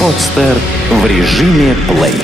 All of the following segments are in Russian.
Подстер в режиме плей.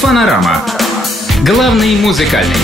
Фанорама. Главный музыкальный.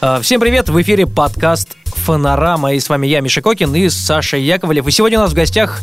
А, Всем привет, в эфире подкаст «Фонорама», и с вами я, Миша Кокин, и Саша Яковлев. И сегодня у нас в гостях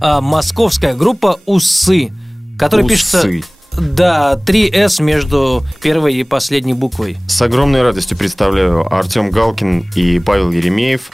а, московская группа «Усы», которая Усы. пишется... Да, 3С между первой и последней буквой. С огромной радостью представляю Артем Галкин и Павел Еремеев.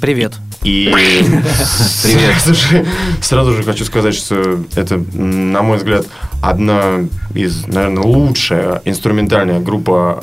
Привет. И Сразу, же, сразу же хочу сказать, что это, на мой взгляд, одна из, наверное, лучшая инструментальная группа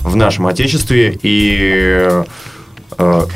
э, в нашем отечестве. И э,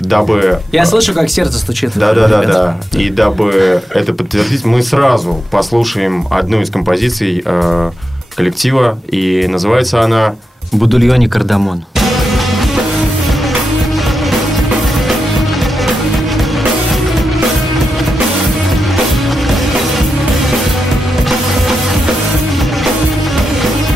дабы... Я слышу, как сердце стучит. Да, да, да, Ребят. да. И дабы это подтвердить, мы сразу послушаем одну из композиций э, коллектива, и называется она Будульоне кардамон.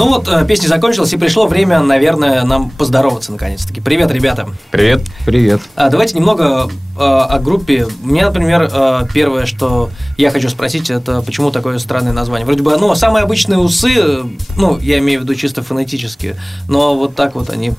Ну вот, э, песня закончилась, и пришло время, наверное, нам поздороваться наконец-таки. Привет, ребята. Привет. Привет. А, давайте немного э, о группе. Мне, например, э, первое, что я хочу спросить, это почему такое странное название. Вроде бы, ну, самые обычные усы, ну, я имею в виду чисто фонетические, но вот так вот они,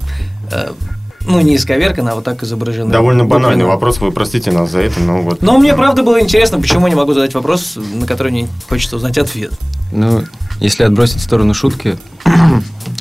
э, ну, не исковерканы, а вот так изображены. Довольно банальный Буквенно. вопрос, вы простите нас за это, но вот... Но мне правда было интересно, почему я не могу задать вопрос, на который мне хочется узнать ответ. Ну, если отбросить в сторону шутки,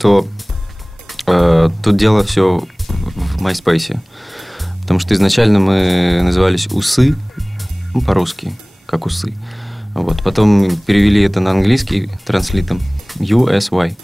то э, тут дело все в MySpace. Потому что изначально мы назывались Усы, ну, по-русски, как Усы. Вот. Потом перевели это на английский транслитом USY.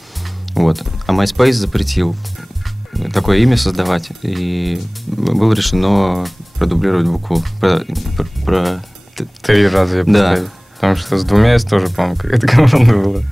Вот. А MySpace запретил такое имя создавать. И было решено продублировать букву. Про, про- про- Три раза я Да. Потому что с двумя S тоже, по-моему, какая-то команда была.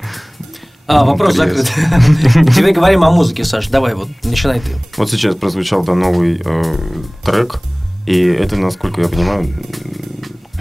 А, Ну, вопрос закрыт. Теперь говорим о музыке, Саш. Давай, вот, начинай ты. Вот сейчас прозвучал да, новый э, трек, и это, насколько я понимаю,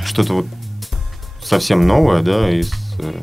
что-то вот совсем новое, да, из... э,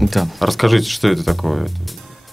да. Расскажите, что это такое?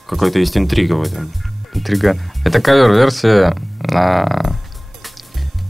Какая-то есть интрига в этом. Интрига. Это кавер-версия на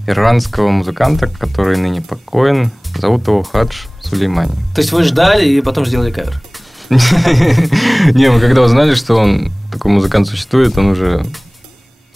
иранского музыканта, который ныне покоен. Зовут его Хадж Сулеймани. То есть вы ждали и потом сделали кавер. Не, мы когда узнали, что он такой музыкант существует, он уже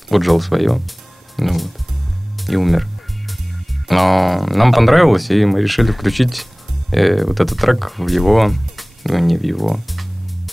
отжил свое. Ну вот. И умер. Но нам понравилось, и мы решили включить э, вот этот трек в его, ну не в его,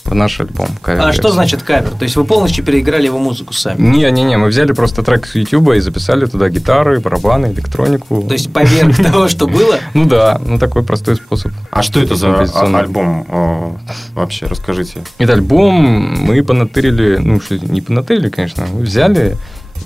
в наш альбом. А кавер-версию. что значит кавер? То есть вы полностью переиграли его музыку сами? Не-не-не, мы взяли просто трек с Ютуба и записали туда гитары, барабаны, электронику. То есть поверх того, что было? Ну да, ну такой простой способ. А что это за а- альбом э, вообще? Расскажите. Этот альбом мы понатырили, ну что, не понатырили, конечно, мы взяли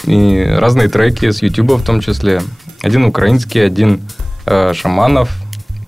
и разные треки с Ютуба в том числе. Один украинский, один э, шаманов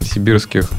сибирских,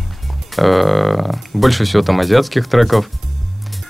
э, больше всего там азиатских треков.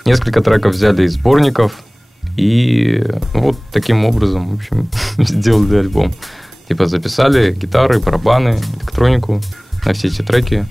Несколько треков взяли из сборников и ну, вот таким образом, в общем, сделали альбом. Типа записали гитары, барабаны, электронику на все эти треки.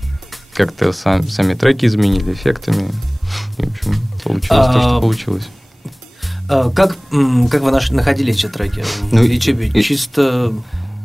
Как-то сам- сами треки изменили эффектами. И, в общем, получилось то, А, что получилось. А, Как, как вы наш- находили эти треки? В Ну, YouTube? и- Чисто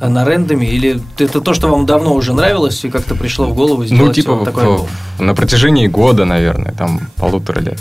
на рендоме? Или это то, что вам давно уже нравилось и как-то пришло в голову сделать Ну, типа вот такой в- альбом? на протяжении года, наверное, там полутора лет.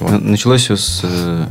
Началось все с, э,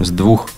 с двух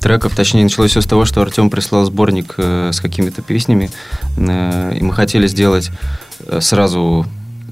треков, точнее, началось все с того, что Артем прислал сборник э, с какими-то песнями, э, и мы хотели сделать сразу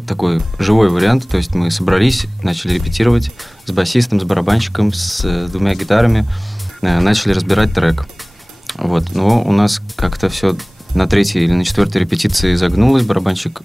такой живой вариант, то есть мы собрались, начали репетировать с басистом, с барабанщиком, с двумя гитарами, начали разбирать трек. Вот, но у нас как-то все на третьей или на четвертой репетиции загнулось, барабанщик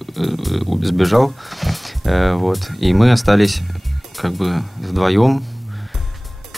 сбежал, вот, и мы остались как бы вдвоем,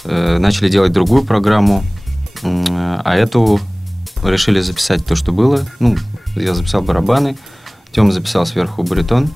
э, начали делать другую программу, м, а эту решили записать то, что было. Ну, я записал барабаны, Тёма записал сверху баритон,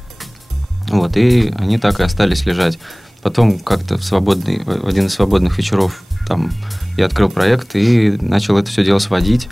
вот, и они так и остались лежать. Потом как-то в, свободный, в один из свободных вечеров там я открыл проект и начал это все дело сводить.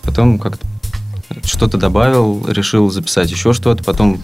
Потом как-то что-то добавил, решил записать еще что-то, потом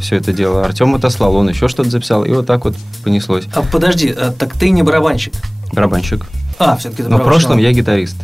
все это дело Артем отослал, он еще что-то записал, и вот так вот понеслось. А, подожди, а, так ты не барабанщик? Барабанщик. А, все-таки ты Но в прошлом я гитарист.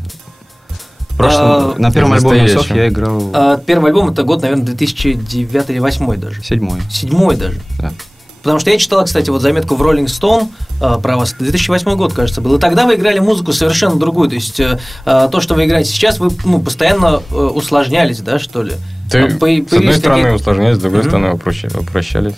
В прошлом, А, на первом альбоме. Усов я играл А, первый альбом это год, наверное, 2009 или 2008 даже. седьмой. Седьмой даже. Да. Потому что я читал, кстати, вот заметку в Rolling Stone а, про вас. 2008 год, кажется, был. И тогда вы играли музыку совершенно другую. То есть э, а, то, что вы играете сейчас, вы ну, постоянно э, усложнялись, да, что ли? Ты, А, по- с одной стороны усложнялись, с другой стороны упрощ- упрощались.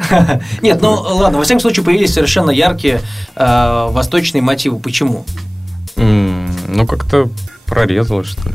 Нет, ну ладно, во всяком случае появились совершенно яркие э, восточные мотивы. Почему? Ну, как-то прорезалось, что ли,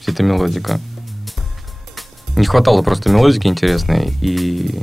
вся эта мелодика. Не хватало просто мелодики интересной, и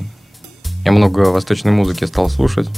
я много восточной музыки стал слушать.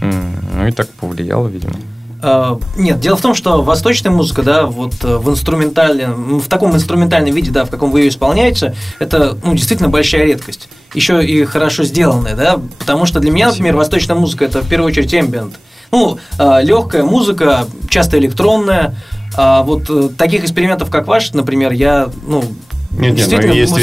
Ну, и так повлияло, видимо. Э, Нет, дело в том, что восточная музыка, да, вот э, в инструментальном, в таком инструментальном виде, да, в каком вы ее исполняете, это, ну, действительно большая редкость. Еще и хорошо сделанная, да, потому что для меня, например, восточная музыка это в первую очередь эмбиент. Ну, легкая музыка, часто электронная. А вот э, таких экспериментов, как ваш, например, я, ну, Нет, нет, но действительно есть ведь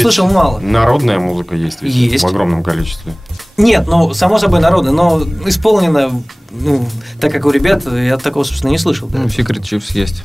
услышал мало. Народная музыка есть, ведь Есть. в огромном количестве. Нет, ну, само собой народная, но исполнено, ну, так как у ребят, я такого, собственно, не слышал. да. Ну, Secret Chips есть.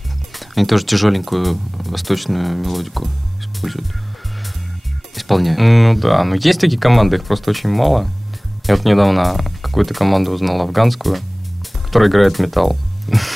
Они тоже тяжеленькую восточную мелодику используют. Исполняют. Ну да, но есть такие команды, их просто очень мало. Я вот недавно какую-то команду узнал афганскую, которая играет металл.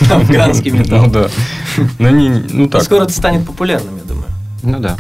Афганский металл. Ну да. Ну, не, ну так. Скоро это станет популярным, я думаю. Ну да.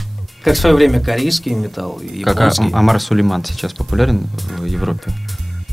Как в свое время корейский металл и Как японский. А- Амар Сулейман сейчас популярен в Европе.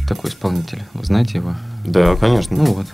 Такой исполнитель. Вы знаете его? Да, конечно. Ну вот.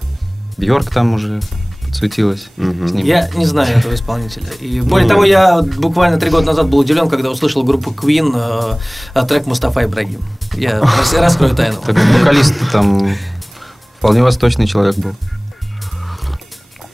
Бьорк там уже подсветилась. Ним. Я не знаю этого исполнителя. И более Ну, того, я буквально три года назад был удивлен, когда услышал группу Queen э, э, трек Мустафа Ибрагим. Я рас- раскрою тайну. Так вокалист там вполне восточный человек был.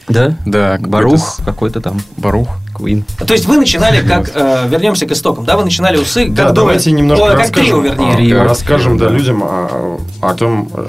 Да? Да, какой-то Барух с- какой-то там. Барух. Куин. То есть вы начинали как, э, вернемся к истокам, да, вы начинали усы, как Да, давайте немножко Ой, как расскажем, трио, вернее. а, Трио. расскажем да, людям о, о том, э,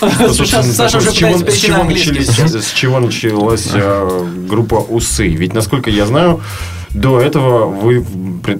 Саша уже с чего, с начались- с чего началась э, группа «Усы». Ведь, насколько я знаю, до этого вы,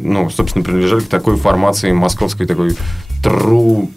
ну, собственно, принадлежали к такой формации московской, такой true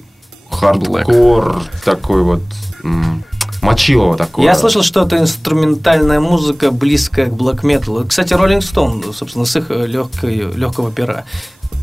хардкор, такой вот м, мочилово такое. Я слышал, что это инструментальная музыка, близкая к блэк металу. Кстати, Роллинг Стоун, собственно, с их легкой, легкого пера.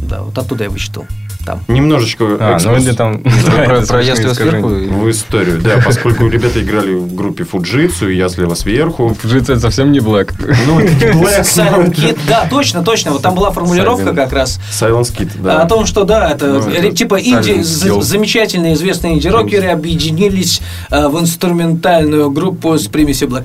Да, вот оттуда я вычитал. Там. Немножечко А, ну там... Про, да, про, «Я слева сверху». в историю, да, поскольку ребята играли в группе Фуджитсу, я слева сверху. Фуджитsu это совсем не Black. Ну, это не Black, Silent Kid, да, точно, точно. Вот там была формулировка Silent. как раз Silence Kid, да. о том, что да, это, Ну, типа инди, Silent замечательные известные инди-рокеры объединились э, в инструментальную группу с примесью. Вот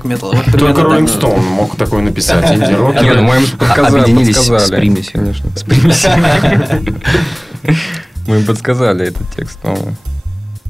примерно Только. Роллинг Стоун мог такое написать. Инди-рок. Не, мы им подсказали. Объединились с примесью. Конечно, с примесью. Мы им подсказали этот текст, по-моему.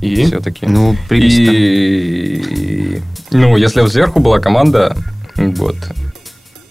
И? Все-таки. Ну, примесь там. И... Ну, если сверху была команда, вот,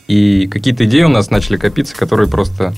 и какие-то идеи у нас начали копиться, которые просто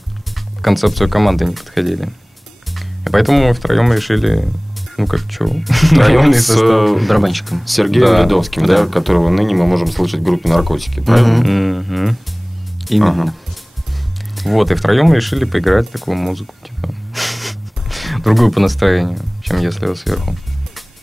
в концепцию команды не подходили. И поэтому мы втроем решили, ну как, что, Втроем с э, Барабанщиком. Сергеем Да. Ледовским, да, Да. которого ныне мы можем слышать в группе «Наркотики», правильно? Именно. Ага. Вот, и втроем решили поиграть такую музыку, типа, другую по настроению, чем если вот сверху.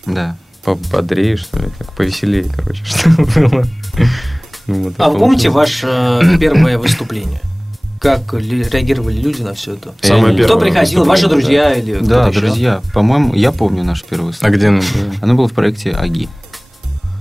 Да. Пободрее, что ли, как повеселее, короче, что было. Ну, вот А вы помните ваше э, первое выступление? Как ли- реагировали люди на все это? Самое Кто приходил? Ваши друзья или Да, кто-то еще? друзья. По-моему, я помню наш первый А выступление. где оно было? Оно было в проекте АГИ.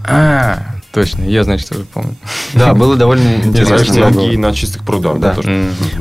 А, точно, я, значит, тоже помню. Да, было довольно интересно. Ноги на чистых прудах. Да.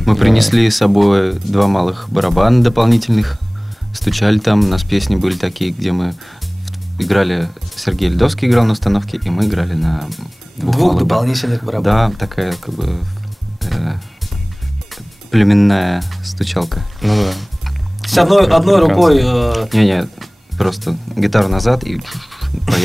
Мы принесли с собой два малых барабана дополнительных, стучали там, у нас песни были такие, где мы играли, Сергей Ледовский играл на установке, и мы играли на двух, дополнительных барабанов. Да, такая как бы э, племенная стучалка. Ну да. С одной, одной рукой э, Не-не, просто гитару назад и,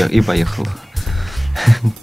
и поехал.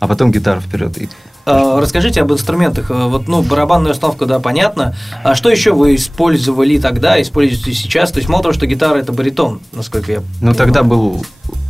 А потом гитару вперед. И... э, расскажите об инструментах. Э, Вот, ну, барабанная установка, да, понятно. А что еще вы использовали тогда, используете сейчас? То есть, мало того, что гитара это баритон, насколько я Ну, понимаю. тогда был,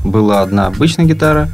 была одна обычная гитара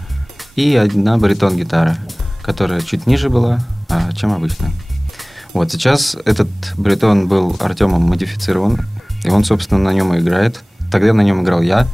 и одна баритон-гитара, которая чуть ниже была, а, чем обычно. Вот, сейчас этот баритон был Артемом модифицирован, и он, собственно, на нем и играет. Тогда на нем играл я,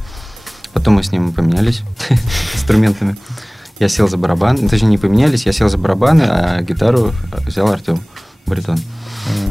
потом мы с ним поменялись инструментами. Я сел за барабан, ну, точнее, не поменялись, я сел за барабаны, а гитару взял Артем, баритон.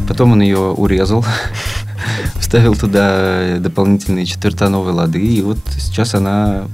Потом он ее урезал, вставил туда дополнительные четвертоновые лады, и вот сейчас она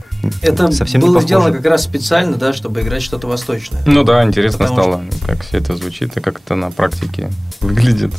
Это совсем не было сделано как раз специально, да, чтобы играть что-то восточное. Ну да, интересно Потому стало, как все это звучит и как это на практике выглядит.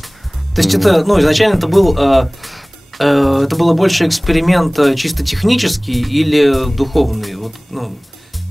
То есть это, ну, изначально это был, э, э, это было больше эксперимент э, чисто технический или духовный? Вот, ну,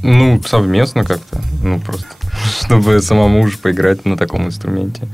Ну, совместно как-то. Ну, просто, чтобы самому уже поиграть на таком инструменте.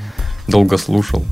Долго слушал.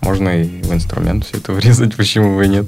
Можно и в инструмент все это врезать, почему бы и нет.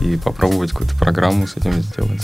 И попробовать какую-то программу с этим сделать.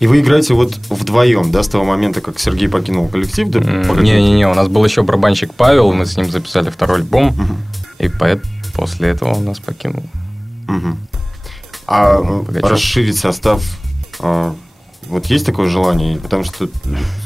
И вы играете вот вдвоем, да, с того момента, как Сергей покинул коллектив? да, Не-не-не, у нас был еще барабанщик Павел, мы с ним записали второй альбом, Мгм. и поэт после этого он нас покинул. Мгм. А расширить состав, а, вот есть такое желание? Потому что,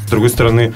с другой стороны,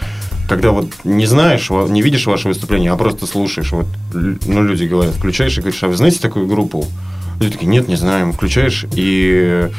когда вот не знаешь, не видишь ваше выступление, а просто слушаешь, вот, ну, люди говорят, включаешь и говоришь, а вы знаете такую группу? Люди такие, нет, не знаем, включаешь, и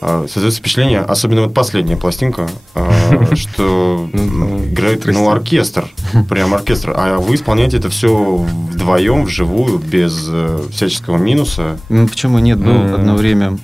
создается впечатление, особенно вот последняя пластинка, а, что Ну, играет, прости. ну, оркестр, прям оркестр, а вы исполняете это все вдвоем, вживую, без э, всяческого минуса. Ну, Почему нет? Был одно время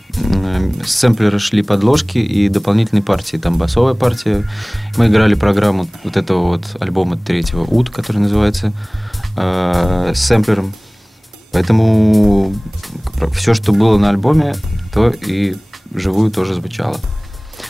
сэмплеры шли подложки и дополнительные партии. Там басовая партия. Мы играли программу вот этого вот альбома третьего УД, который называется, э, с сэмплером. Поэтому все, что было на альбоме, то и вживую тоже звучало.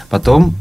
Потом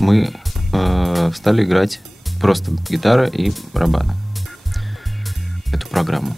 мы э, стали играть просто гитара и барабаны. Эту программу.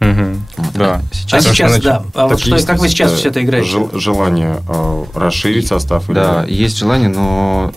Мгм. Вот. Да. А Сейчас сейчас, нач- да. А вот что, есть как вы сейчас все это играете? жел- желание э, расширить состав? или- Да, есть желание, но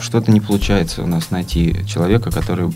что-то не получается у нас найти человека, который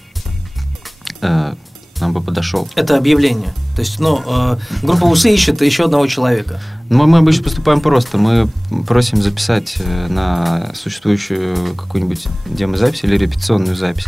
э, нам бы подошел. Это объявление. То есть, ну, э, группа Усы ищет еще одного человека. Но мы обычно поступаем просто. Мы просим записать э, на существующую какую-нибудь демозапись или репетиционную запись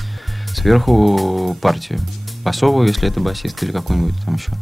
сверху партию. Басовую, если это басист или какую-нибудь там еще.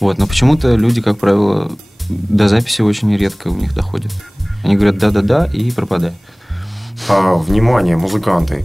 Вот. Но почему-то люди, как правило, до записи очень редко у них доходит. Они говорят да-да-да и пропадают. А, внимание, музыканты.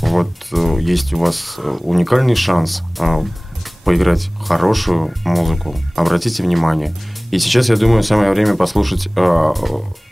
Вот э, есть у вас э, уникальный шанс э, поиграть хорошую музыку. Обратите внимание. И сейчас, я думаю, самое время послушать, э,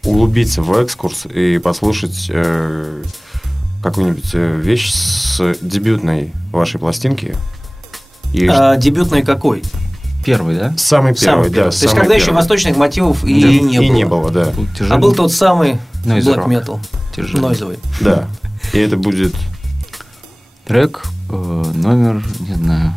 углубиться в экскурс и послушать э, какую-нибудь э, вещь с дебютной вашей пластинки. И А дебютный какой? Первый, да? самый первый, Самый да. первый. То есть, когда еще первый. восточных мотивов и, Да, не, и было. не было, да. Был А тяжелый, был тот самый Noise black rock. metal, тяжелый. нойзовый. Да. И это будет Трек э, номер, не знаю.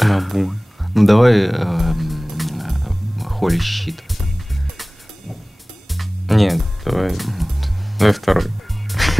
На бум. Ну давай э, Holy Shit. Нет, давай. Давай второй.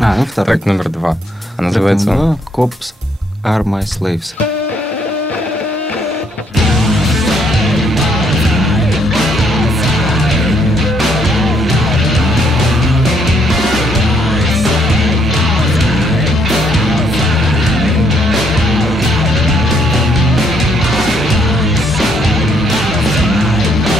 А, ну второй. Трек номер два. А называется номер он Cops Are My Slaves.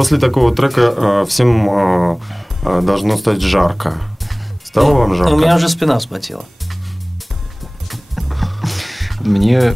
После такого трека э, всем э, э, должно стать жарко. Стало вам жарко? У меня уже спина вспотела. Мне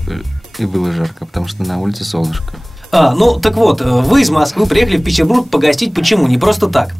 и было жарко, потому что на улице солнышко. А, ну, так вот, вы из Москвы приехали в Петербург погостить. Почему? Не просто так.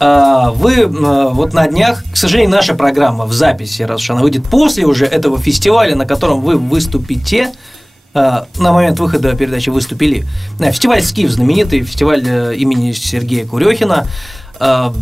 А, Вы вот на днях, к сожалению, наша программа в записи, раз уж она выйдет после уже этого фестиваля, на котором вы выступите, на момент выхода передачи выступили. Да, Фестиваль «Скиф», знаменитый фестиваль э, имени Сергея Курехина. А,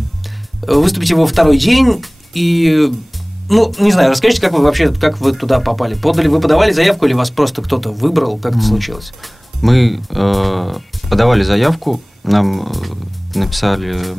Выступите во второй день, и ну, не знаю, расскажите, как вы вообще, как вы туда попали? Подали, вы подавали заявку или вас просто кто-то выбрал? Как это случилось? Мы э, подавали заявку, нам э, написали э,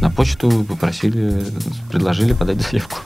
на почту, попросили, предложили подать заявку.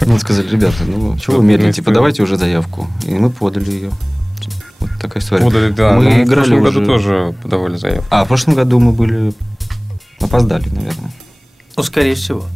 Ну, сказали, ребята, ну, чего вы медлите, подавайте уже заявку. И мы подали ее. Вот такая история. Подали, да. Мы но мы в играли прошлом году уже- тоже подавали заявку. А, в прошлом году мы были... Опоздали, наверное. Ну, скорее всего.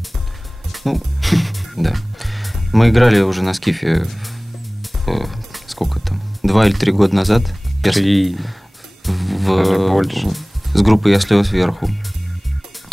Ну, да. Мы играли уже на скифе в- сколько там? Два или три года назад. Три. в, больше. с группой «Я слева сверху».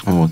Вот.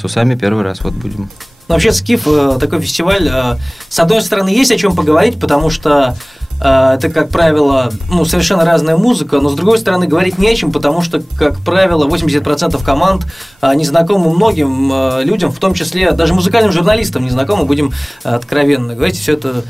С усами первый раз вот будем. Ну, вообще, Скиф э, такой фестиваль, э, с одной стороны, есть о чем поговорить, потому что э, это, как правило, ну, совершенно разная музыка, но с другой стороны, говорить не о чем, потому что, как правило, 80% команд э, незнакомы многим людям, в том числе даже музыкальным журналистам незнакомы, будем э, откровенно говорить. Все это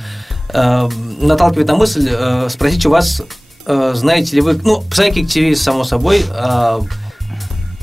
наталкивает на мысль спросить у вас, знаете ли вы, ну, Psychic TV, само собой,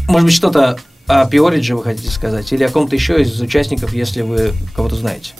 может быть, что-то о Пиоридже вы хотите сказать? Или о ком-то еще из участников, если вы кого-то знаете?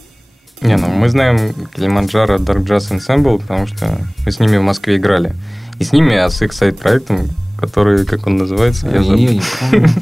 Не, ну мы знаем Килиманджаро Dark Jazz Ensemble, потому что мы с ними в Москве играли. И с ними, а с их сайт-проектом, который, как он называется, я А, забыл. я не помню.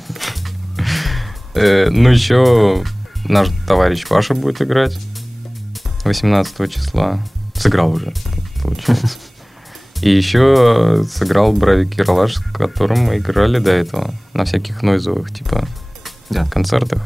Э, Ну, еще наш товарищ Паша будет играть 18 числа. Сыграл уже, получается. И еще сыграл Бравик Ералаш, с которым мы играли до этого на всяких нойзовых, типа, Да. концертах.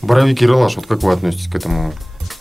Боровик и Релаш, вот как вы относитесь к этому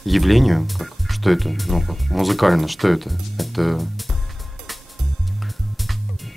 явлению? Как, что это? Ну, как, музыкально, что это? Это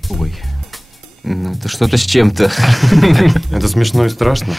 Ой. Ну, это что-то с чем-то. Это смешно и страшно.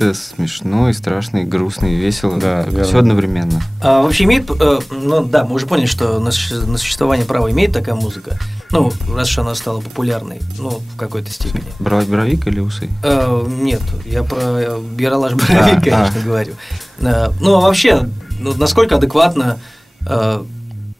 Это смешно и страшно, и грустно, и весело. Да, верно. Все одновременно. А вообще имеет, э, ну да, мы уже поняли, что на, на существование права имеет такая музыка, ну, раз уж она стала популярной, ну, в какой-то степени. Бровик, бровик или усы? Э, нет, я про э, Биралаш Боровик, А, конечно, говорю. Э, ну, а вообще, ну, насколько адекватно э,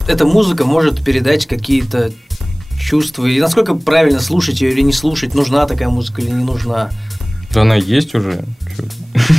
эта музыка может передать какие-то чувства, и насколько правильно слушать ее или не слушать, нужна такая музыка или не нужна. Да она есть уже.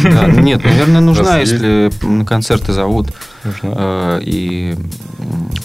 Да, нет, наверное, нужна, если на концерты зовут нужна. э, и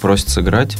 просят сыграть.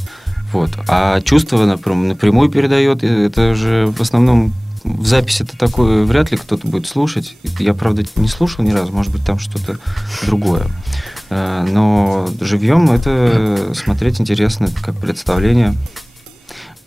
Вот. А чувство напрям- напрямую передает, это же в основном в записи это такое вряд ли кто-то будет слушать. Я, правда, не слушал ни разу, может быть, там что-то другое. Э, Но живьем это смотреть интересно, как представление.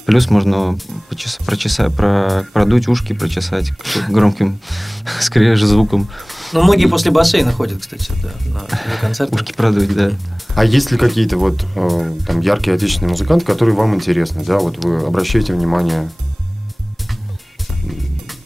Плюс можно почес- прочеса- про, продуть ушки, прочесать громким скреже звуком. Ну, многие после бассейна ходят, кстати, да, на, на концерты. Ушки продуть, да. А есть ли какие-то вот э, там яркие отечественные музыканты, которые вам интересны, да? Вот вы обращаете внимание,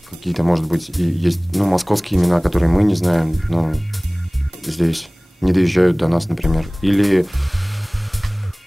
какие-то, может быть, и есть, ну, московские имена, которые мы не знаем, но здесь не доезжают до нас, например. Или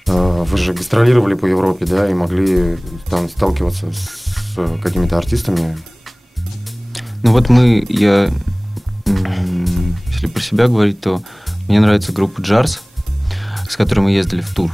вы же гастролировали по Европе, да, и могли там сталкиваться с э, какими-то артистами. Ну вот мы, я, если про себя говорить, то мне нравится группа Джарс, с которой мы ездили в тур.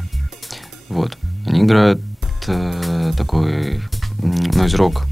Вот. Они играют э, такой нойз-рок,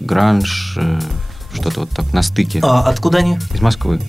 гранж, э, что-то вот так на стыке. А откуда они? Из Москвы.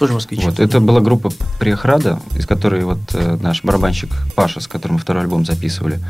Тоже москвичи. Вот. Это была группа Приохрада, из которой вот э, наш барабанщик Паша, с которым мы второй альбом записывали.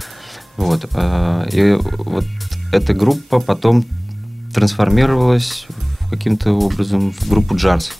Вот. э, и вот эта группа потом трансформировалась в каким-то образом в группу Джарс.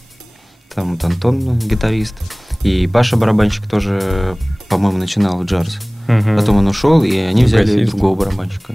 Там вот Антон, гитарист, и Паша барабанщик тоже, по-моему, начинал Джарс. Мгм. Потом он ушел, и они И взяли басист. другого барабанщика.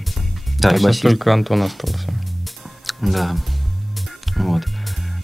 Да, и басист. только Антон остался. Да. Вот.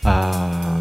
А,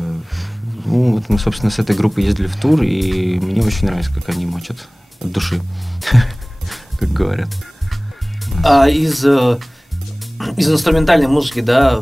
ну, вот мы, собственно, с этой группой ездили в тур, и мне очень нравится, как они мочат от души, как говорят. А из э, из инструментальной музыки, да,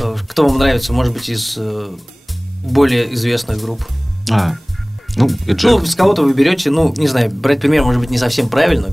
э, кто вам нравится, может быть, из э, более известных групп? А, ну. Ну, с кого-то вы берете, ну, не знаю, брать пример, может быть, не совсем правильно.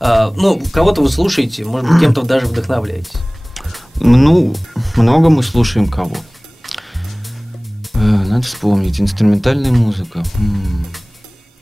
А, ну, кого-то вы слушаете, может быть, кем-то даже вдохновляетесь. Ну, много мы слушаем кого. Э, Надо вспомнить. Инструментальная музыка. М.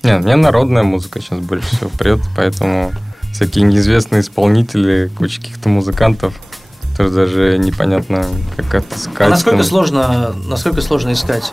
Не, у меня народная музыка сейчас больше всего прет, поэтому всякие неизвестные исполнители, куча каких-то музыкантов, тоже даже непонятно, как это А насколько там. сложно, насколько сложно искать?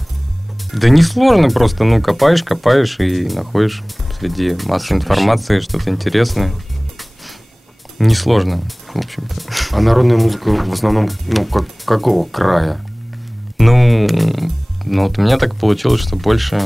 Да не сложно просто, ну, копаешь, копаешь и находишь среди массы информации что-то интересное. Несложно, в общем-то. А народная музыка в основном, ну, как, какого края? Ну, ну, вот у меня так получилось, что больше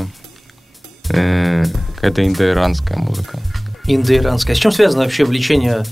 э, какая-то индоиранская музыка. Индоиранская. С чем связано вообще влечение?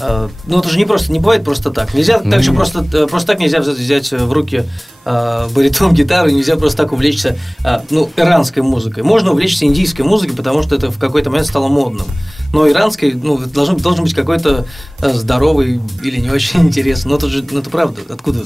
э, ну, это же не просто, не бывает просто так. Нельзя Ну, так же просто, э, просто так нельзя взять, взять в руки э, баритон гитары, нельзя просто так увлечься, э, ну, иранской музыкой. Можно увлечься индийской музыкой, потому что это в какой-то момент стало модным. Но иранской, ну, должен, должен быть какой-то э, здоровый или не очень интересный. Но это же, ну, это правда. Откуда?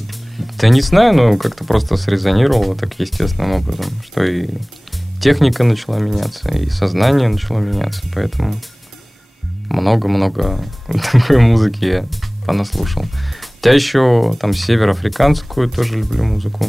Да не знаю, но как-то просто срезонировало так естественным образом, что и техника начала меняться, и сознание начало меняться, поэтому много-много такой музыки я понаслушал. Хотя еще там североафриканскую тоже люблю музыку,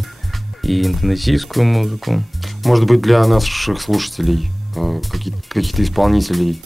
и индонезийскую музыку. Может быть, для наших слушателей э, каких-то исполнителей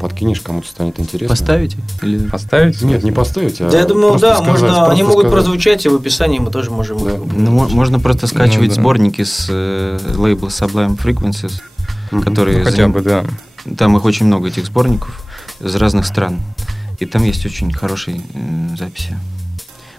подкинешь, кому-то станет интересно. Поставите? Или... Поставить? Нет, не поставить, а да, я думаю, да, сказать, можно, они могут сказать. прозвучать, и в описании мы тоже можем Да. их Ну, мо- можно просто скачивать да. сборники с э, лейбла Sublime Frequencies, Мгм. которые Ну, хотя заним- бы, да. Там их очень много, этих сборников, из разных стран. И там есть очень хорошие э, записи.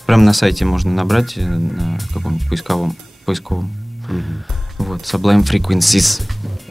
Прямо на сайте можно набрать э, на каком-нибудь поисковом, поисковом. Мгм. Вот, Sublime Frequencies.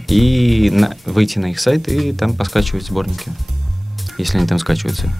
И на- выйти на их сайт и там поскачивать сборники. Если они там скачиваются.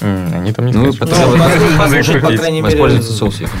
М, Они там не Ну, скачивают. потом- Ну, Надо их послушать, по крутить. крайней мере, Воспользоваться соусиком.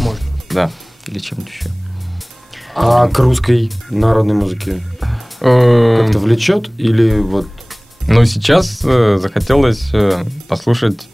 можно. Да. Или чем-то еще. А к русской народной музыке Э, как-то влечет или вот Ну, сейчас э, захотелось э, послушать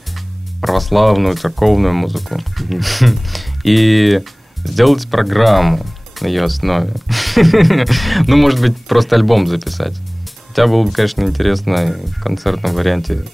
православную церковную музыку. И сделать программу на ее основе. Ну, может быть, просто альбом записать. Хотя было бы, конечно, интересно в концертном варианте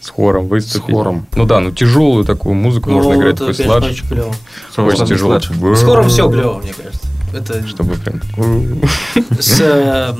с хором выступить. С хором. Ну да, ну тяжелую такую музыку Ну, можно играть это, такой конечно, сладж. очень клево. Очень тяжело. С хором все клево, мне кажется. Это Чтобы прям... с, э,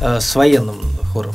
э, с военным хором.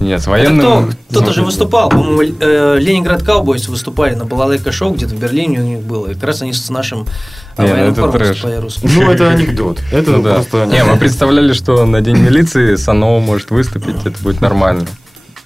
Нет, военным... кто? Кто-то же выступал, по-моему, э, Ленинград Cowboys выступали на Балалайка шоу где-то в Берлине у них было. И как раз они с нашим Не, ну военным русским. Ну, это анекдот. Это Ну да. просто Не, мы представляли, что на День милиции Санова может выступить, это будет нормально.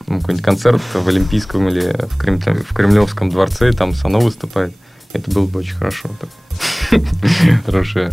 Ну, какой-нибудь концерт в Олимпийском или в, Крем- в Кремлевском дворце, и там Санов выступает. Это было бы очень хорошо. хороший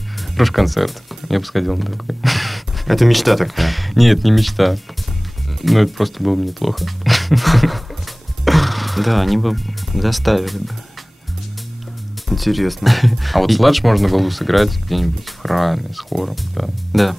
концерт. Я бы сходил на такой. Это мечта такая. Нет, не мечта. Ну, это просто было бы неплохо. Да, они бы заставили бы. Интересно. А вот сладж можно было бы сыграть где-нибудь в храме с хором, да. Да,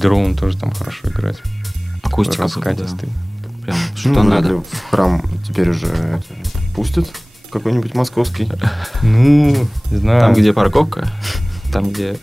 Дроун тоже там хорошо играть. акустика. Раскатистый. да. Прям что Ну, вряд надо. в храм теперь уже пустят какой-нибудь московский. Ну, не знаю. Там, где парковка, там, где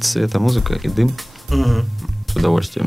цвета музыка и дым, с удовольствием.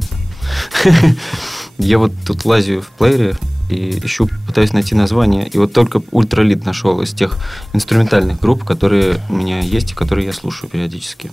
Я вот тут лазю в плеере и ищу, пытаюсь найти название, и вот только ультралит нашел из тех инструментальных групп, которые у меня есть и которые я слушаю периодически.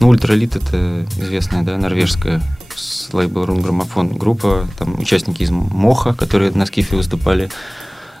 Ну, ультралит это известная, да, норвежская с лейбл Рун Граммофон группа, там участники из Моха, которые на скифе выступали,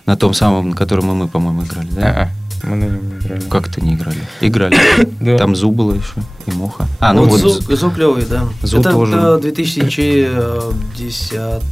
на том самом, на котором и мы, по-моему, играли, да? А-а, Мы на нем не играли. Как это не играли? Играли. Да. Там Зу было еще и Моха. А, ну вот вот, звук, звук клевый, да. Это тоже. э, 2010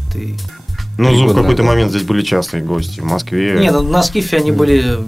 Ну, Три в какой-то момент здесь были частые гости. В Москве. Нет, на Скифе они были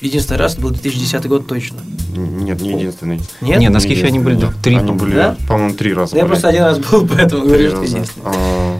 единственный раз, это был 2010 год точно. Нет, не единственный. Нет? Не, на Скифе они были Нет, три, Они были, Да? по-моему, три раза. Да я просто один раз был, поэтому говорю, что единственный. А,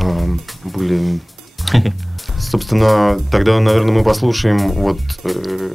а, Были Собственно, тогда, наверное, мы послушаем вот э,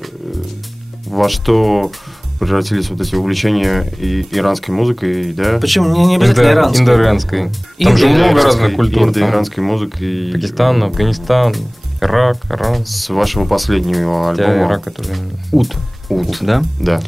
во что превратились вот эти увлечения и иранской музыкой, да? Почему? Не, не обязательно Индо- иранский. Индоиранской. Там же Индо- много Индоиранской- разных культур. Индоиранской музыкой. Пакистан, Афганистан, Рак, раз. С вашего последнего альбома рак это уже... Ут. «Ут». Да? Да.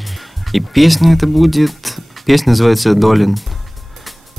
И песня это будет... Песня называется «Долин».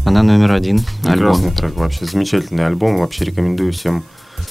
Она номер один. Прекрасный Альбом. трек, вообще замечательный альбом. Вообще рекомендую всем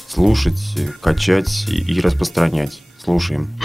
слушать, качать и распространять. Слушаем.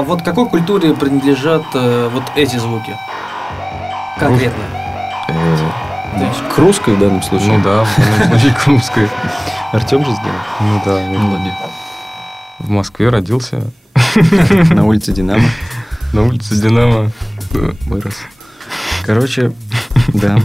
А вот какой культуре принадлежат э, вот эти звуки? Конкретно. Есть, К русской в данном случае. Ну да, к русской. Артем же сделал. Ну да, я Мелодию. в Москве родился, На улице Динамо на улице Динамо. вырос. Короче, да.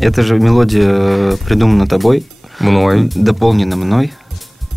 Эта же мелодия э, придумана тобой, Мной. дополнена мной,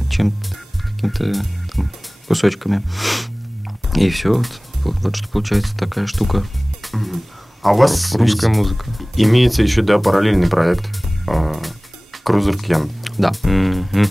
чем каким-то кусочками. И все. Вот, вот, вот что получается такая штука. А у вас Русская музыка. имеется еще, да, параллельный проект Крузер Кен. Да. Мгм.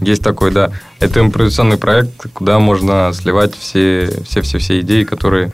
Есть такой, да. Это импровизационный проект, куда можно сливать все, все, все, все идеи, которые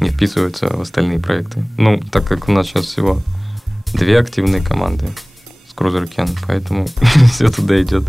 не вписываются в остальные проекты. Ну, так как у нас сейчас всего две активные команды с Ken, поэтому все туда идет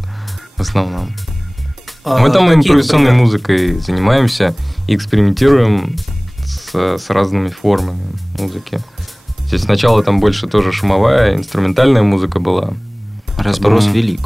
в основном. А, Мы там импровизационной например? музыкой занимаемся и экспериментируем с, с разными формами музыки. Здесь сначала там больше тоже шумовая, инструментальная музыка была. Разброс Потом- велик.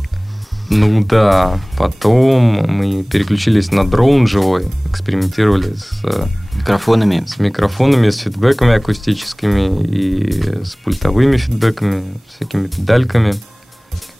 Ну да, потом мы переключились на дроун живой, экспериментировали с, Микрофонами. с микрофонами, с фидбэками акустическими и с пультовыми фидбэками, всякими педальками.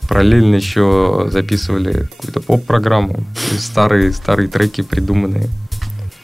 Параллельно еще записывали какую-то поп-программу, старые, старые треки придуманные.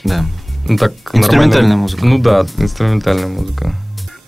Да. Ну, так Инструментальная нормально. музыка. Ну да, инструментальная музыка.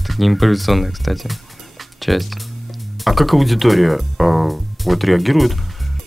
Так не импровизационная, кстати, часть. А как аудитория э, вот реагирует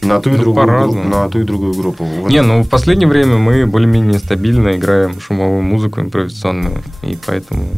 на ту и Ну, другую группу? На ту и другую группу? Вот Не, ну в последнее время мы более-менее стабильно играем шумовую музыку импровизационную, и поэтому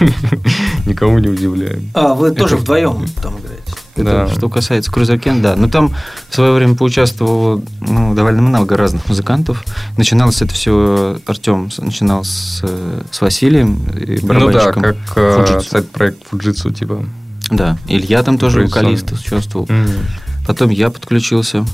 никого не удивляем. А, вы тоже Это- вдвоем там играете? Это Да. что касается Крузеркен, да. Но там в свое время поучаствовало ну, довольно много разных музыкантов. Начиналось это все, Артем начинал с, с Василием, и Ну да, барабанщиком. как э, сайт-проект Fujitsu, типа. Да, Илья там тоже вокалист участвовал. М. Потом я подключился.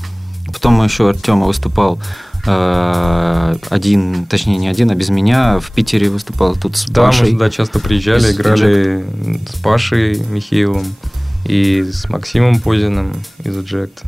Потом еще Артема выступал э, один, точнее не один, а без меня. В Питере выступал тут с Да, мы Пашей. сюда часто приезжали, из играли с Пашей Михеевым и с Максимом Позиным из Eject.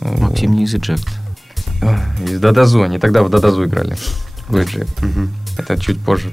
Максим не из Eject. из Дадазу. Они тогда в Дадазу играли. Лэджи. Мгм. Это чуть позже.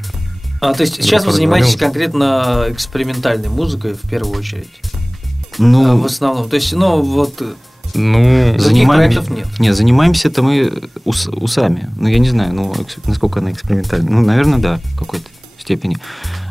А, то есть сейчас вы занимаетесь конкретно экспериментальной музыкой в первую очередь? А, Ну, в основном. То есть, ну, вот э, Ну, занимаем- проектов нет. Нет, занимаемся-то мы ус- усами. Ну, я не знаю, ну, насколько она экспериментальна. Ну, наверное, да, в какой-то степени.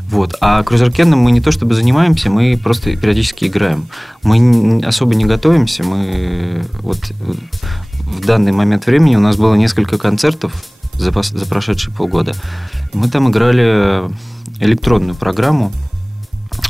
Вот. А крузеркеном мы не то чтобы занимаемся, мы просто периодически играем. Мы особо не готовимся. Мы вот в данный момент времени у нас было несколько концертов за, за прошедшие полгода. Мы там играли электронную программу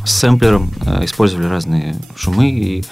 с сэмплером, э, использовали разные шумы и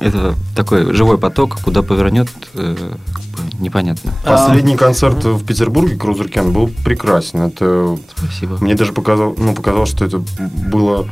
это такой живой поток, куда повернет, э, как бы непонятно. Последний концерт в Петербурге Крузеркен был прекрасен. Это Спасибо. мне даже показал, ну, показалось, что это было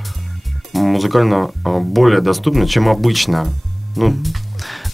музыкально а, более доступно, чем обычно. Ну,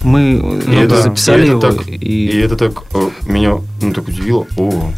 Мы И это- записали и это его так- и, и это так э, меня ну, так удивило. О,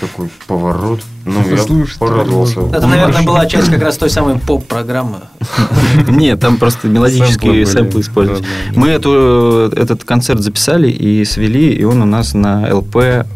такой поворот. Ну, я порадовался. это, наверное, была часть как раз той самой поп-программы. Нет, там просто мелодические сэмплы использовались. Мы эту, этот концерт записали и свели, и он у нас на ЛП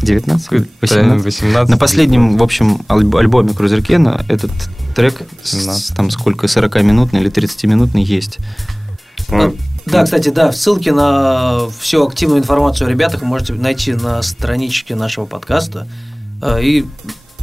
19, 18. 18. На последнем, в общем, альб- альбоме Крузеркена этот трек, с- 17. там сколько, 40-минутный или 30-минутный есть. Ну, Да, кстати, да, ссылки на всю активную информацию о ребятах вы можете найти на страничке нашего подкаста э, и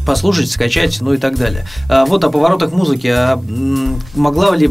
послушать, скачать, ну и так далее. А вот о поворотах музыки. А, могла ли,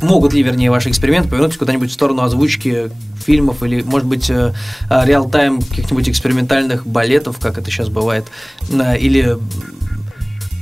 могут ли, вернее, ваши эксперименты повернуть куда-нибудь в сторону озвучки фильмов или, может быть, э, а, реал-тайм каких-нибудь экспериментальных балетов, как это сейчас бывает, э, или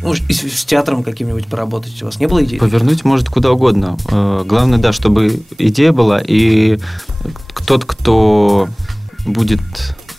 может, и с, театром каким-нибудь поработать? У вас не было идей? Повернуть может куда угодно. Э, Главное, да, чтобы идея была, и тот, кто будет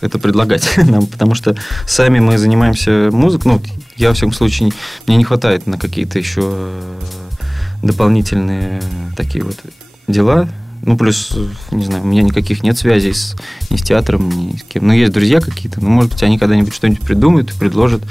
это предлагать нам, потому что сами мы занимаемся музыкой, ну, я, во всяком случае, мне не хватает на какие-то еще э, дополнительные такие вот дела. Ну, плюс, не знаю, у меня никаких нет связей с, ни с театром, ни с кем. Ну, есть друзья какие-то, но, может быть, они когда-нибудь что-нибудь придумают и предложат.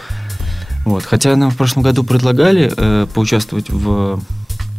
Вот. Хотя нам в прошлом году предлагали э, поучаствовать в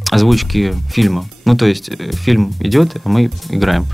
озвучке фильма. Ну, то есть э, фильм идет, а мы играем.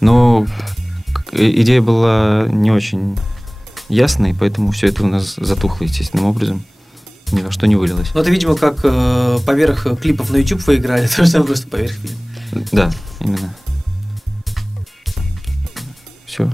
Но идея была не очень ясной, поэтому все это у нас затухло естественным образом. Ни во что не вылилось. Ну, это, видимо, как э, поверх клипов на YouTube вы играли, то же самое просто поверх фильма. Да, именно. Все.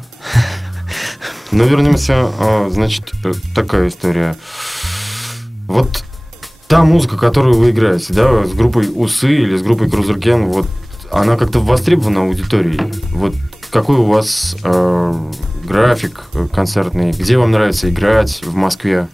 Ну, вернемся, а, значит, э, такая история. Вот та музыка, которую вы играете, да, с группой Усы или с группой Крузеркен, вот она как-то востребована аудиторией. Вот какой у вас э, график э, концертный? Где вам нравится играть в Москве?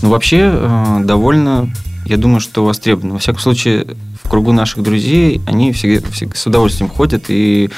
Ну, вообще, э, довольно, я думаю, что востребовано. Во всяком случае, в кругу наших друзей они всегда, всегда с удовольствием ходят и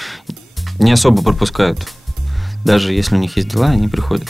не особо пропускают. Даже если у них есть дела, они приходят.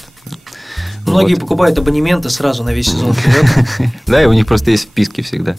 Многие Вот. покупают абонементы сразу на весь сезон вперед. Да, и у них просто есть вписки всегда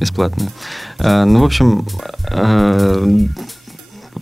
бесплатные. Э, Ну, в общем, э,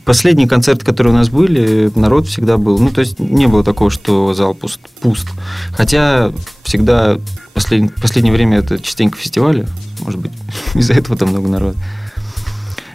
последние концерты, которые у нас были, народ всегда был. Ну, то есть не было такого, что зал пуст. пуст. Хотя всегда послед- последнее время это частенько фестивали. Может быть, из-за этого там много народа.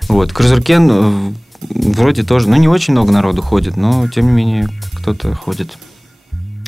Вот. Крузеркен э, вроде тоже, ну, не очень много народу ходит, но, тем не менее, кто-то ходит.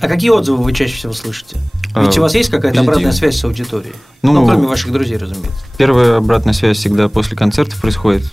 А какие отзывы вы чаще всего слышите? Ведь А, у вас есть какая-то обратная позитивно. связь с аудиторией? Ну, Ну, кроме ваших друзей, разумеется. Первая обратная связь всегда после концертов происходит.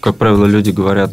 Как правило, люди говорят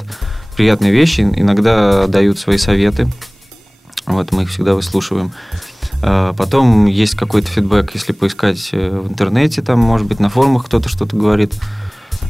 приятные вещи, иногда дают свои советы. Вот мы их всегда выслушиваем. А Потом есть какой-то фидбэк, если поискать э, в интернете, там, может быть, на форумах кто-то что-то говорит.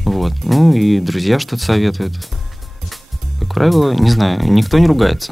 Вот. Ну и друзья что-то советуют. Как правило, не знаю, никто не ругается.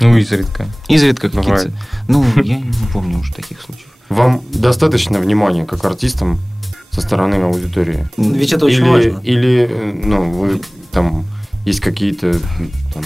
Ну, изредка. Изредка Бывает. какие-то... Ну, я не помню уже таких случаев. Вам достаточно внимания как артистам со стороны аудитории? Ведь это очень или, важно. Или, э, ну, вы там есть какие-то там,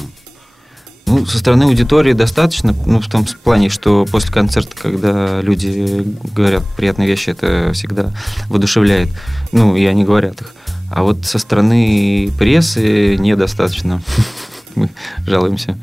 Ну, со стороны аудитории достаточно, ну, в том плане, что после концерта, когда люди говорят приятные вещи, это всегда воодушевляет. Ну, и они говорят их. А вот со стороны прессы недостаточно. Мы жалуемся.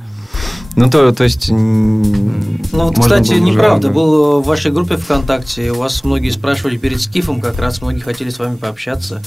Ну, то, то есть... Ну вот, кстати, неправда. Был в вашей группе ВКонтакте, у вас многие спрашивали перед Скифом, как раз многие хотели с вами пообщаться.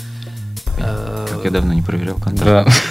Э, Как я давно не проверял контакт.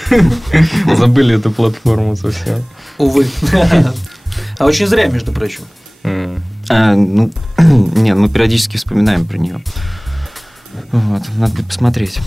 Да. Забыли эту платформу совсем. Увы. А очень зря, между прочим. А, ну, нет, мы периодически вспоминаем про нее. Вот, надо будет посмотреть.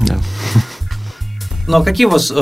Да. Ну а какие у вас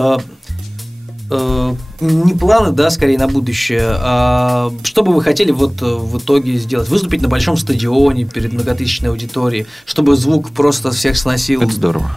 э, не планы, да, скорее на будущее, а что бы вы хотели вот э, в итоге сделать? Выступить на большом стадионе перед многотысячной аудиторией, чтобы звук просто всех сносил? Это здорово.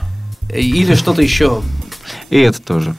Или что-то еще? И это тоже.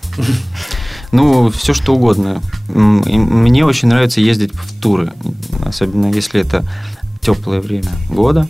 Ну, все что угодно. Мне очень нравится ездить в туры, особенно если это теплое время года,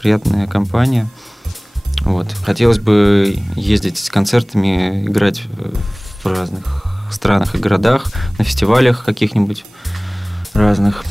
приятная компания. Вот. Хотелось бы ездить с концертами, играть в разных странах и городах, на фестивалях каких-нибудь разных.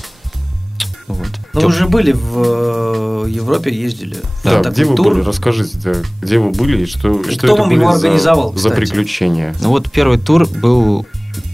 Вот. Ну, Тёп- вы же были в э, Европе, ездили. в Да, такой где вы тур. были? Расскажите, да, где вы были и что, И что кто это вам были его за- организовал, за, кстати? приключения? Ну вот первый тур был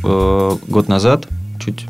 э, год назад, чуть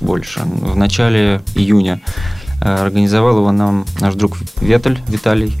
больше, в начале июня. Э, Организовал его нам наш друг Веталь, Виталий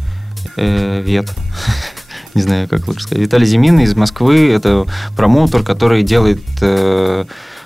э, Вет. Не знаю, как лучше сказать. Виталий Зимин из Москвы. Это промоутер, который делает э,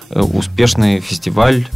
э, успешный фестиваль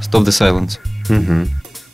Stop the Silence. Мгм.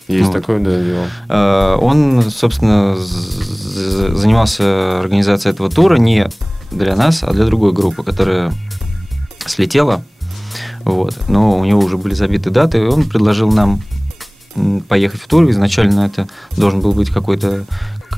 Есть Вот. такое, да, дело. Э, Он, собственно, занимался организацией этого тура не для нас, а для другой группы, которая слетела. Вот. Но у него уже были забиты даты, и он предложил нам поехать в тур. Изначально это должен был быть какой-то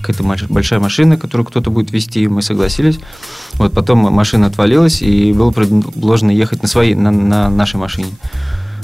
какая-то большая машина, которую кто-то будет вести, и мы согласились. Вот потом машина отвалилась, и было предложено ехать на своей, на, на нашей машине.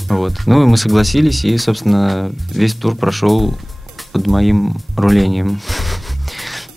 Вот. Ну и мы согласились, и, собственно, весь тур прошел под моим рулением.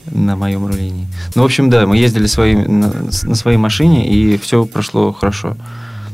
На моем рулении. Ну, в общем, да, мы ездили на своей машине, и все прошло хорошо.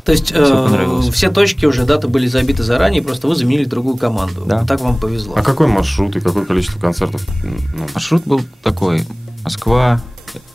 То есть э, все точки уже даты были забиты заранее, просто вы заменили другую команду. Да. Так вам повезло. А какой маршрут и какое количество концертов? Ну, Маршрут был такой. Москва,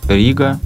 Рига,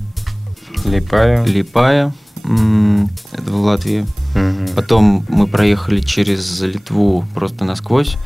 Липая. Липая, это в Латвии. Мгм. Потом мы проехали через Литву просто насквозь.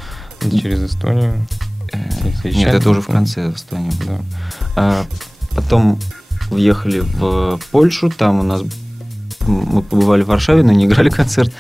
Через Эстонию. Э, Нет, это уже в конце Эстонии. Да. А потом въехали в Польшу, там у нас мы побывали в Варшаве, но не играли концерт.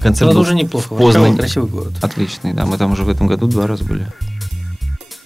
Концерт был уже неплохо. в Познань. Красивый город. Отличный, да. Мы там уже в этом году два раза были.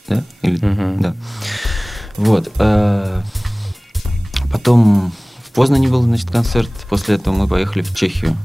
Да? Или... Мгм. Да. Вот. э, Потом в Познане был, значит, концерт. После этого мы поехали в Чехию.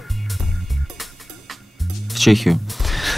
В Чехию.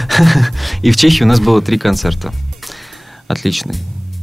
И в Чехии у нас было три концерта. Отличные.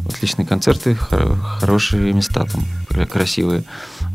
Отличные концерты, хо- хорошие места там, кра- красивые.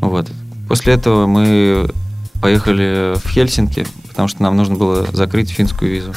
Вот. После этого мы поехали в Хельсинки, потому что нам нужно было закрыть финскую визу.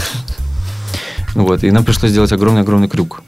Вот. И нам пришлось сделать огромный-огромный крюк.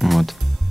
Вот.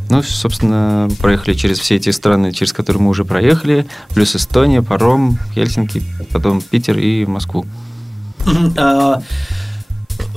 Ну, собственно, проехали через все эти страны, через которые мы уже проехали, плюс Эстония, паром, Хельсинки, потом Питер и Москву.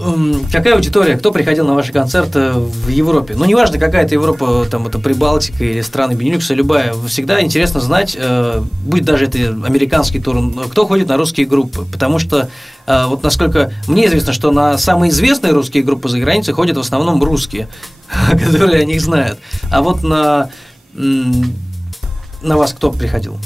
Мгм. А, м, Какая аудитория? Кто приходил на ваши концерты в Европе? Ну, неважно, какая это Европа, там, это Прибалтика или страны Бенилюкса, любая. Всегда интересно знать, э, будет даже это американский тур, кто ходит на русские группы. Потому что, э, вот насколько мне известно, что на самые известные русские группы за границей ходят в основном русские, которые о них знают. А вот на, на вас кто приходил?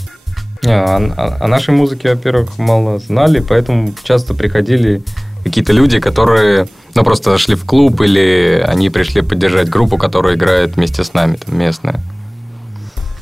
О, о- о нашей музыке, во-первых, мало знали, поэтому часто приходили какие-то люди, которые, ну, просто зашли в клуб, или они пришли поддержать группу, которая играет вместе с нами, там, местная.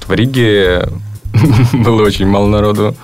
В Риге было очень мало народу.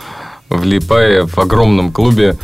В Липае, в огромном клубе,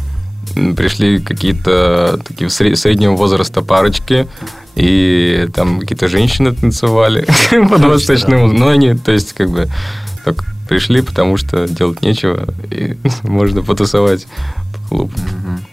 пришли какие-то такие сре- среднего возраста парочки, и там какие-то женщины танцевали под восточную музыку. Ну, они, то есть, как бы, так пришли, потому что делать нечего, и можно потусовать по клубу. М,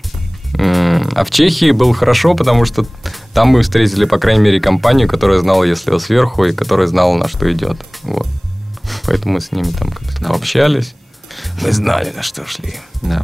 А в Чехии было хорошо, потому что там мы встретили, по крайней мере, компанию, которая знала, если я сверху, и которая знала, на что идет. Вот. Поэтому мы с ними там как-то Да. пообщались. Мы знали, на что шли. Да.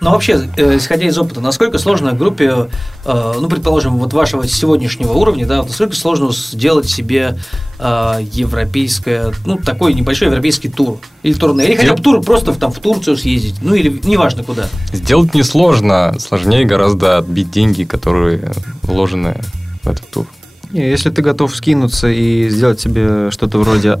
Ну, вообще, э, исходя из опыта, насколько сложно группе, э, ну, предположим, вот вашего сегодняшнего уровня, да, насколько сложно сделать себе э, европейское, ну, такой небольшой европейский тур или турне, или хотя бы тур просто в, там в Турцию съездить, ну, или неважно куда. Сделать несложно, сложнее гораздо отбить деньги, которые вложены в этот тур. Не, если ты готов скинуться и сделать себе что-то вроде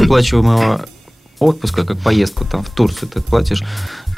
оплачиваемого отпуск, а как поездку там в Турцию ты платишь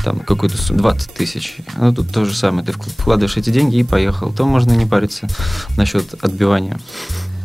там какую-то сумму, 20 тысяч. Ну, тут то же самое. Ты вкладываешь эти деньги и поехал. То можно не париться насчет отбивания.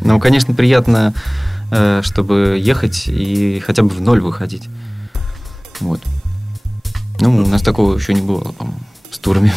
Но, конечно, приятно, э, чтобы ехать и хотя бы в ноль выходить. Вот. Ну, у нас такого еще не было, по-моему, с турами.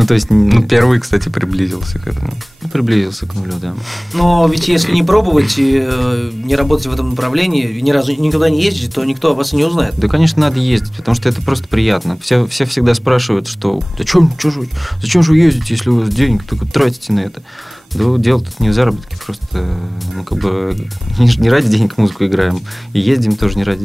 Ну, то есть, ну, первый, кстати, приблизился к этому. Ну, приблизился к нулю, да. Но ведь если не пробовать и э, не работать в этом направлении, и ни разу никуда не ездить, то никто о вас и не узнает. Да, конечно, надо ездить, потому что это просто приятно. Все, все всегда спрашивают, что зачем, чё же, зачем же вы ездите, если у вас денег только тратите на это? Да дело тут не в заработке, просто ну, как бы не, не ради денег музыку играем. И ездим тоже не ради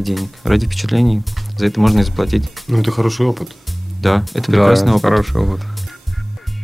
денег, ради впечатлений. За это можно и заплатить. Ну, это хороший опыт. Да, это да, прекрасный опыт. Хороший опыт.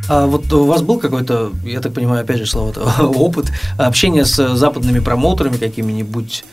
А вот у вас был какой-то, я так понимаю, опять же слово опыт общения с западными промоутерами какими-нибудь?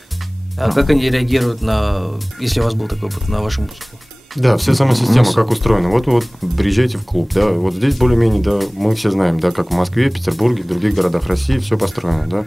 А как они реагируют на, если у вас был такой опыт, на вашу музыку? Да, вся сама система как устроена. Вот вот приезжайте в клуб, да, вот здесь более-менее, да, мы все знаем, да, как в Москве, Петербурге, в других городах России все построено, да.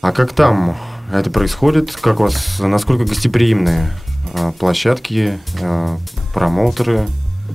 А как там это происходит? Как у вас, насколько гостеприимные а, площадки, а, промоутеры?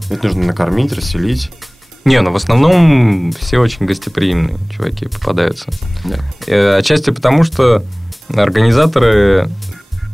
Это нужно накормить, расселить. Не, ну в основном все очень гостеприимные чуваки попадаются. Да. Э, отчасти потому, что организаторы,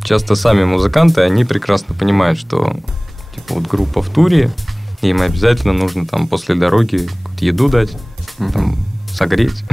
часто сами музыканты, они прекрасно понимают, что типа вот группа в туре, им обязательно нужно там после дороги еду дать, угу. там, согреть.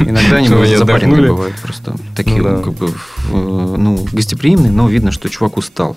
Иногда они запаренные бывают просто. Такие, ну, да. как бы, ну, гостеприимные, но видно, что чувак устал.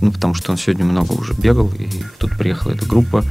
Ну, потому что он сегодня много уже бегал, и тут приехала эта группа,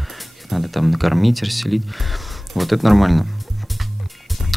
надо там накормить, расселить. Вот это нормально.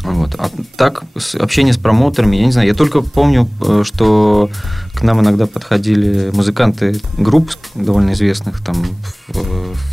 Вот. А так, общение с промоутерами, я не знаю, я только помню, э, что к нам иногда подходили музыканты групп довольно известных, там,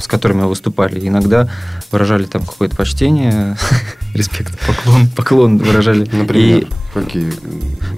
с которыми мы выступали. Иногда выражали там какое-то почтение, респект, поклон, поклон выражали. Например, какие?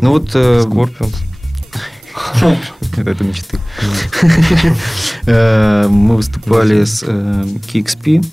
Ну вот... Э, Scorpions. Это мечты. Э, мы выступали с KXP.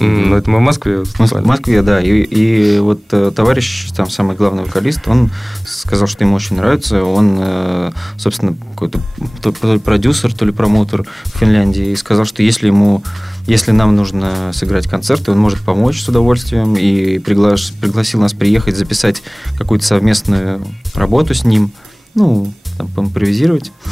Ну, это мы в Москве выступали. В Москве, да. И, и вот э, товарищ, там самый главный вокалист, он сказал, что ему очень нравится. Он, э, собственно, какой-то то ли продюсер, то ли промоутер в Финляндии. И сказал, что если ему, если нам нужно сыграть концерты, он может помочь с удовольствием. И приглаш, пригласил нас приехать, записать какую-то совместную работу с ним. Ну, там, импровизировать.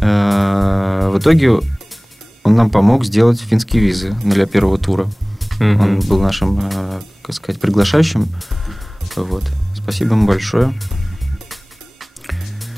Э, в итоге он нам помог сделать финские визы для первого тура. Mm-hmm. Он был нашим, э, как сказать, приглашающим. Вот. Спасибо ему большое.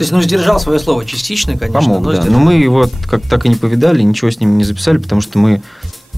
То есть, ну, сдержал свое слово частично, конечно. Помог, но да. Но мы его как так и не повидали, ничего с ним не записали, потому что мы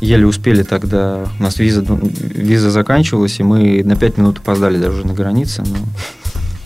еле успели тогда, у нас виза, виза заканчивалась, и мы на пять минут опоздали даже на границе, но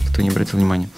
кто не обратил внимания.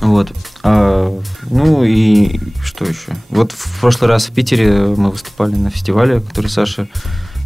Вот. А, ну и что еще? Вот в прошлый раз в Питере мы выступали на фестивале, который Саша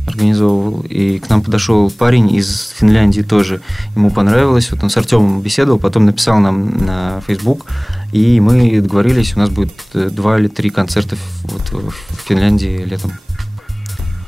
организовывал, и к нам подошел парень из Финляндии тоже. Ему понравилось, вот он с Артемом беседовал, потом написал нам на Facebook, и мы договорились, у нас будет э, два или три концерта вот в Финляндии летом.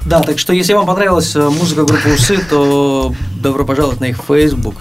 Да, так что если вам понравилась э, музыка группы Усы, то добро пожаловать на их Facebook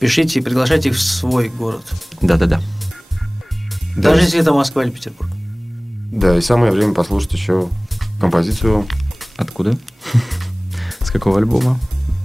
пишите и приглашайте их в свой город. Да-да-да. Даже да. если это Москва или Петербург. Да, и самое время послушать еще композицию. Откуда? С какого альбома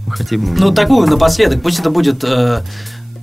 мы хотим? Ну, такую напоследок. Пусть это будет э,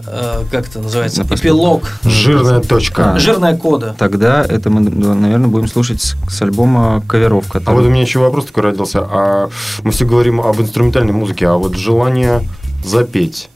э, как это называется, эпилог. Жирная точка. А, Жирная кода. Тогда это мы, наверное, будем слушать с, с альбома коверов. Который... А вот у меня еще вопрос такой родился. А мы все говорим об инструментальной музыке, а вот желание запеть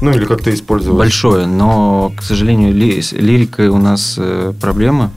ну, или как-то использовать. Большое, но, к сожалению, ли, с лирикой у нас э, проблема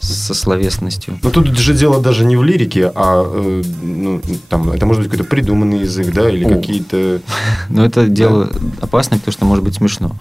со словесностью. Но тут же дело даже не в лирике, а э, ну, там, это может быть какой-то придуманный язык, да, или какие-то... Но это дело опасное, потому что может быть смешно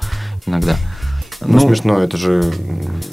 иногда. Ну, ну смешно, это же...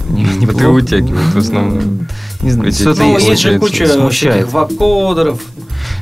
Не, не ты вытягивает в основном. Не знаю, ну, есть же куча смущает. вокодеров.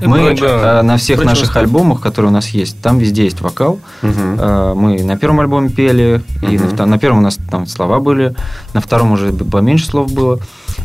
Мы да. на всех Прочего наших альбомах, которые у нас есть, там везде есть вокал. Угу. Мы на первом альбоме пели, угу. и на, на первом у нас там слова были, на втором уже поменьше слов было.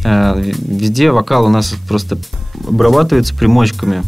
А, везде вокал у нас просто обрабатывается примочками.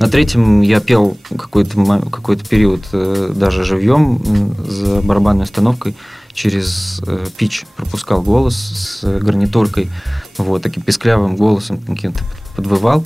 На третьем я пел какой-то какой период э, даже живьем за барабанной установкой через э, пич пропускал голос с гарнитуркой, вот, таким песклявым голосом каким-то подвывал.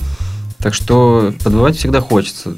Так что подвывать всегда хочется.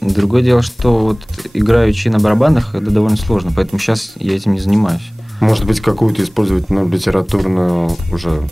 Другое дело, что вот играючи на барабанах, это довольно сложно, поэтому сейчас я этим не занимаюсь. Может быть, какую-то использовать ну, литературную уже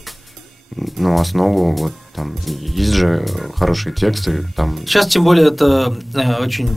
ну, основу, вот там есть же хорошие тексты, там. Сейчас тем более это э, очень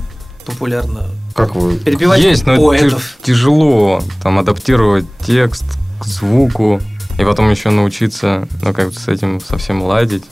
популярно. Как вы? Перебивать Есть, но поэтов. тяж- тяжело там адаптировать текст к звуку, и потом еще научиться, ну, как с этим совсем ладить,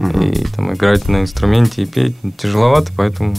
Мгм. и там играть на инструменте и петь. Тяжеловато, поэтому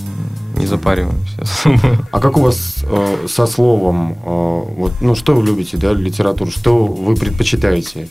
не запариваемся. А как у вас э, со словом, э, вот, ну, что вы любите, да, литературу, что вы предпочитаете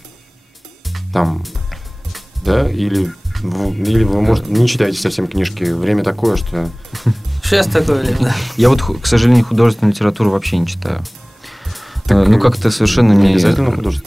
там, да, или, вы- или вы, может, не читаете совсем книжки, время такое, что... Сейчас такое время. да. Я вот, к сожалению, художественную литературу вообще не читаю. Так, Э, ну, как-то совершенно не мне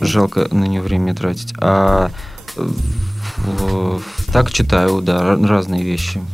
жалко на нее время тратить. А в- так читаю, да, ра- разные вещи.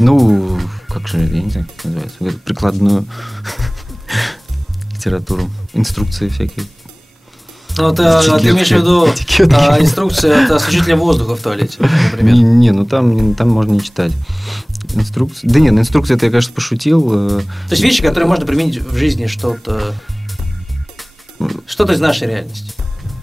Ну, как же, я не знаю, как называется, прикладную литературу, инструкции всякие. Ну, ты, а, ты имеешь в виду Этикетки. а, инструкция от осветителя воздуха в туалете, например. Не, не, ну там, там можно не читать. Инструкции. Да нет, инструкции это я, конечно, пошутил. э, То есть вещи, которые можно применить в жизни, что-то что-то из нашей реальности.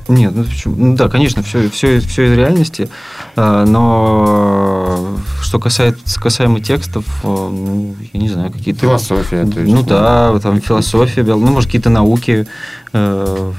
Нет, ну почему? Ну да, конечно, все, все, все из реальности, а, но что касается касаемо текстов, а, ну, я не знаю, какие-то... Философия, то есть, Ну да, там философия, ну, может, какие-то науки, э, э,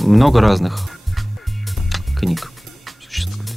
много разных книг существует.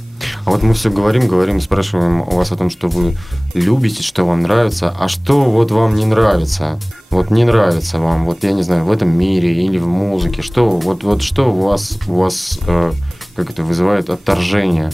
А вот мы все говорим, говорим, спрашиваем у вас о том, что вы любите, что вам нравится, а что вот вам не нравится? Вот не нравится вам, вот я не знаю, в этом мире или в музыке, что вот, вот что у вас, у вас э, как это вызывает отторжение?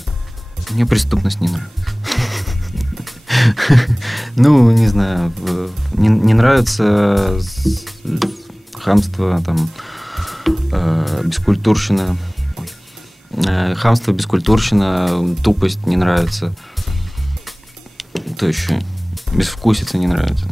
Мне преступность не нравится. Ну, не знаю, в- не, нравится хамство, там, э, бескультурщина. Э, Хамство, бескультурщина, тупость не нравится. То еще безвкусица не нравится.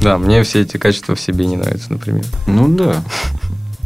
Да, мне все эти качества в себе не нравятся, например. Ну да.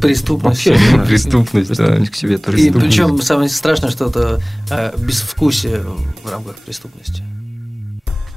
Преступность. Вообще не нравится. Преступность, да. Преступность к себе тоже. И причем самое страшное, что это э, безвкусие в рамках преступности.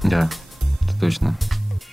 Да, это точно.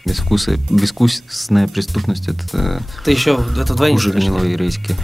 Безвкусие, безвкусная преступность это Это еще это вдвойне хуже гнилой рейски.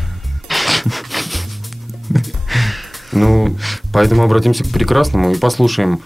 Ну, поэтому обратимся к прекрасному и послушаем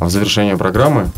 в завершение программы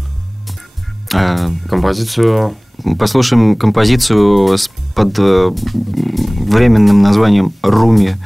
А, композицию Послушаем композицию с под э, временным названием Руми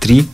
3.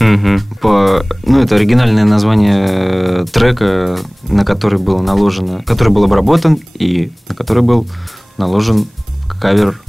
Мгм. По, ну, это оригинальное название э, трека, на который был наложено, который был обработан и на который был наложен кавер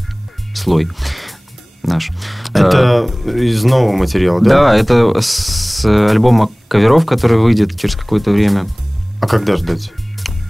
слой наш. Э, Это из нового материала, да? да, это с альбома каверов, который выйдет через какое-то время. А когда ждать?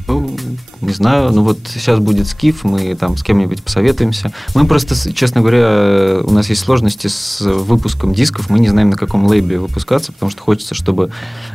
Ну, не знаю, ну вот сейчас будет скиф, мы там с кем-нибудь посоветуемся. Мы просто, честно говоря, у нас есть сложности с выпуском дисков, мы не знаем, на каком лейбле выпускаться, потому что хочется, чтобы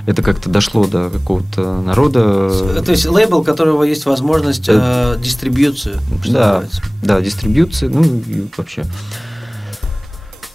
это как-то дошло до какого-то народа. То есть лейбл, у которого есть возможность э, дистрибьюции. что Да, называется. да, дистрибьюции, ну и вообще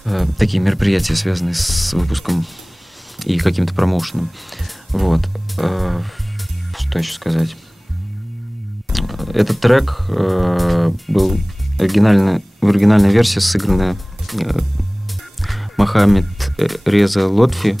э, такие мероприятия, связанные с выпуском и каким-то промоушеном. Вот. Э, Что еще сказать? Этот трек э, был оригинально, в оригинальной версии сыграна э, Мохаммед э, Реза Лотфи,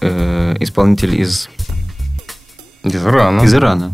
э, исполнитель из Из Ирана. из Ирана.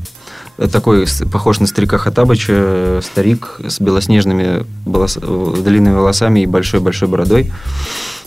Такой похож на старика Хатабыча, э, старик с белоснежными волос- э, длинными волосами и большой-большой бородой,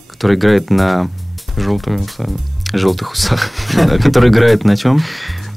который играет на Желтыми усами. желтых усах. Который играет на чем?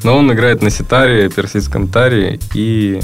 Но он играет на ситаре, персидском таре и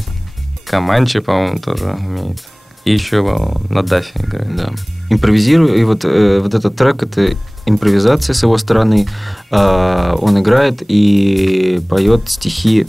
каманче, по-моему, тоже умеет. И еще на дафе играет. Да. Импровизирую. И вот, э, вот этот трек это импровизация с его стороны. А, он играет и поет стихи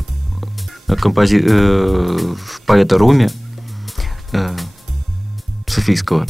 компози... э, поэта Руми э, Софийского.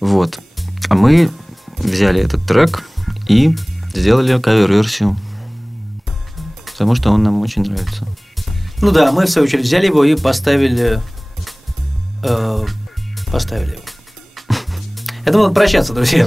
Вот. А мы взяли этот трек и сделали кавер-версию. Потому что он нам очень нравится. Ну да, мы в свою очередь взяли его и поставили э, поставили его. Я думаю, надо прощаться, друзья.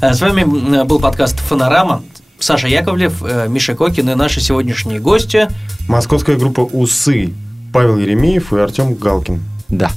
Э, С вами был подкаст «Фонорама». Саша Яковлев, э, Миша Кокин и наши сегодняшние гости. Московская группа «Усы». Павел Еремеев и Артем Галкин. Да.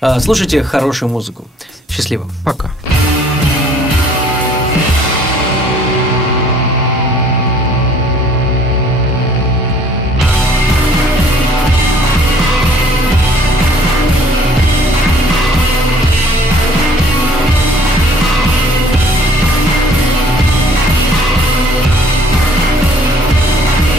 Э, Слушайте хорошую музыку. Счастливо. Пока. сделано